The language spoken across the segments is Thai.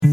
สวัส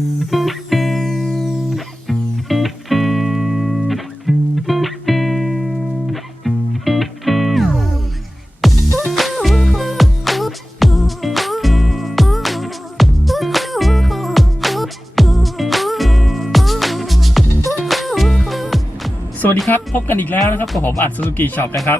ดีครับ พบกันอีกแล้วนะครับกับผมอัดซูซูกิช็อปนะครับ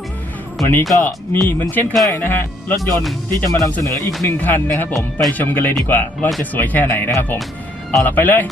วันนี้ก็มีเหมือนเช่นเคยนะฮะ รถยนต์ที่จะมานำเสนออีกหนึ่งคันนะครับผมไปชมกันเลยดีกว่า ว่าจะสวยแค่ไหนนะครับผม เอาละไปเลย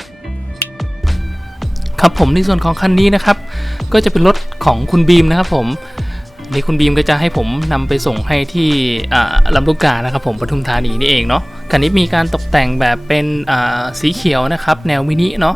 ครับผมในส่วนของคันนี้นะครับ ก็จะเป็นรถของคุณบีมนะครับผมนี่คุณบีมก็จะให้ผมนำไปส่งให้ที่ลำลูกกานะครับผมปทุมธานีนี่เองเนาะคันนี้มีการตกแต่งแบบเป็นสีเขียวนะครับแนวมินิเนาะ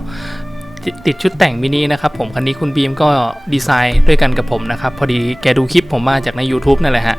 ติดติดชุดแต่งมินินะครับผมคันนี้คุณบีมก็ดีไซน์ด้วยกันกับผมนะครับพอดีแกดูคลิปผมมาจากใน YouTube นั่นแหละฮะ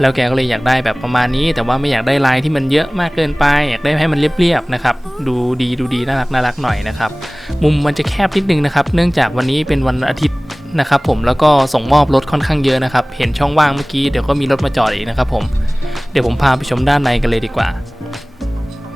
แล้วแกก็เลยอยากได้แบบประมาณนี้ แต่ว่าไม่อยากได้ลายที่มันเยอะมากเกินไป อยากได้ให้มันเรียบๆนะครับ ดูดีดูดีน่ารักน่ารักหน่อยนะครับ มุมมันจะแคบนิดนึงนะครับ เนื่องจากวันนี้เป็นวันอาทิตย์นะครับผมแล้วก็ส่งมอบรถค่อนข้างเยอะนะครับ เห็นช่องว่างเมื่อกี้เดี๋ยวก็มีรถมาจอดอีกนะครับผมเดี๋ยวผมพาไปชมด้านในกันเลยดีกว่า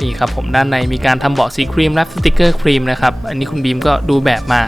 นี่ครับผมด้านในมีการทำเบาะสีครีมและสติกเกอร์ครีมนะครับ อันนี้คุณบีมก็ดูแบบมา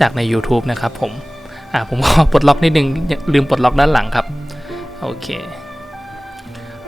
จากใน YouTube นะครับผมอ่าผมขอปลดล็อกนิดนึงยังลืมปลดล็อกด้านหลังครับโอเค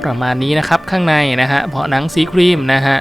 ประมาณนี้นะครับข้างในนะฮะเบาะหนังสีครีมนะฮะ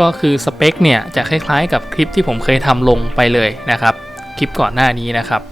ก็คือสเปคเนี่ยจะคล้ายๆกับคลิปที่ผมเคยทำลงไปเลยนะครับ คลิปก่อนหน้านี้นะครับ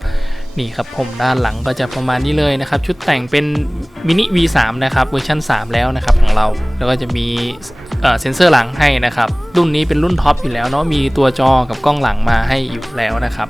นี่ครับผมด้านหลังก็จะประมาณนี้เลยนะครับ ชุดแต่งเป็นมินิ V3 นะครับเวอร์ชัน3 แล้วนะครับของเรา แล้วก็จะมีเซ็นเซอร์หลังให้นะครับ รุ่นนี้เป็นรุ่นท็อปอยู่แล้วเนาะมีตัวจอกับกล้องหลังมาให้อยู่แล้วนะครับ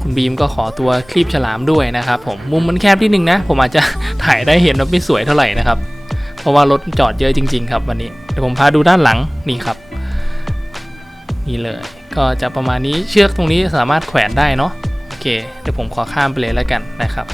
คุณบีมก็ขอตัวคลิปฉลามด้วยนะครับผมมุมมันแคบนิดนึงนะ ผมอาจจะถ่ายได้เห็นว่าไม่สวยเท่าไหร่นะครับ เพราะว่ารถจอดเยอะจริง ๆ ครับวันนี้เดี๋ยวผมพาดูด้านหลังนี่ครับ นี่เลย ก็จะประมาณนี้เชือกตรงนี้สามารถแขวนได้เนาะโอเคเดี๋ยวผมขอข้ามไปเลยแล้วกันนะครับ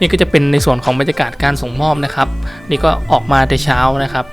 นี่ก็จะเป็นในส่วนของบรรยากาศการส่งมอบนะครับ นี่ก็ออกมาแต่เช้านะครับ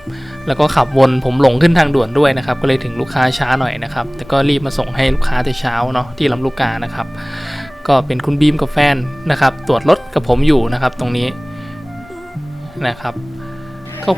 แล้วก็ขับวนผมหลงขึ้นทางด่วนด้วยนะครับ ก็เลยถึงลูกค้าช้าหน่อยนะครับ แต่ก็รีบมาส่งให้ลูกค้าแต่เช้าเนาะที่ลำลูกกานะครับ ก็เป็นคุณบีมกับแฟนนะครับ ตรวจรถกับผมอยู่นะครับ ตรงนี้นะครับ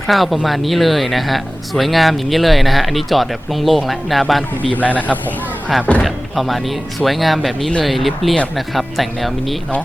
คร่าวๆประมาณนี้เลยนะฮะสวยงามอย่างนี้เลยนะฮะอันนี้จอดแบบโล่งๆแล้วหน้าบ้านคุณบีมแล้วนะครับ ผมภาพก็จะประมาณนี้สวยงามแบบนี้เลยเรียบๆนะครับ แต่งแนวมินิเนาะ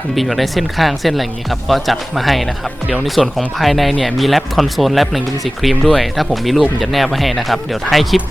คุณบีมอยากได้เส้นข้างเส้นอะไรอย่างนี้ครับก็จัดมาให้นะครับเดี๋ยวในส่วนของภายในเนี่ยมีแรปคอนโซลแรปหนึ่งเป็นสีครีมด้วย ถ้าผมมีรูปผมจะแนบมาให้นะครับ เดี๋ยวท้ายคลิป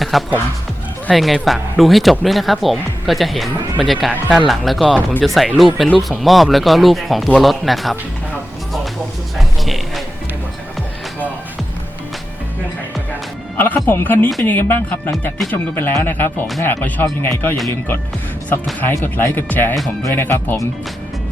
นะครับ ผมถ้ายังไงฝากดูให้จบด้วยนะครับผมก็จะเห็นบรรยากาศด้านหลังแล้วก็ผมจะใส่รูปเป็นรูปส่งมอบ แล้วก็รูปของตัวรถนะครับ โอเคเอาละครับผมคันนี้เป็นยังไงบ้างครับ หลังจากที่ชมกันไปแล้วนะครับ ผมถ้าหากว่าชอบยังไงก็อย่าลืมกด subscribe กดไลค์กดแชร์ให้ผมด้วยนะครับ ผม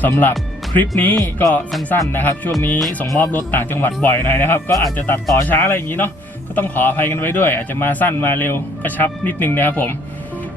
สำหรับคลิปนี้ก็สั้นๆนะครับ ช่วงนี้ส่งมอบรถต่างจังหวัดบ่อยหน่อยนะครับ ก็อาจจะตัดต่อช้าอะไรอย่างนี้เนาะก็ต้องขออภัยกันไว้ด้วย อาจจะมาสั้นมาเร็วกระชับนิดนึงนะครับผม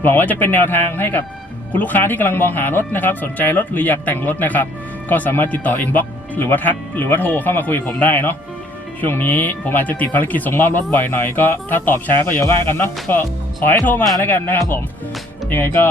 หวังว่าจะเป็นแนวทางให้กับคุณลูกค้าที่กำลังมองหารถนะครับ สนใจรถหรืออยากแต่งรถนะครับ ก็สามารถติดต่อ inbox หรือว่าทัก หรือว่าโทรเข้ามาคุยกับผมได้เนาะ ช่วงนี้ผมอาจจะติดภารกิจส่งมอบรถบ่อยหน่อยก็ถ้าตอบช้าก็อย่าว่ากันเนาะก็ขอให้โทรมาแล้วกันนะครับผม ยังไงก็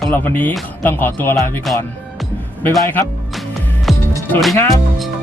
สำหรับวันนี้ต้องขอตัวลาไปก่อนบ๊ายบายครับ สวัสดีครับ